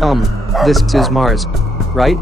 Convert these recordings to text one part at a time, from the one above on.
Um, this is Mars, right?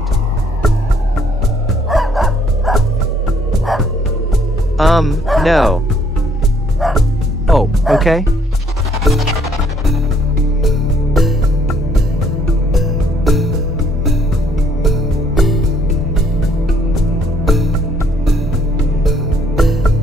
Um, no. Oh, okay.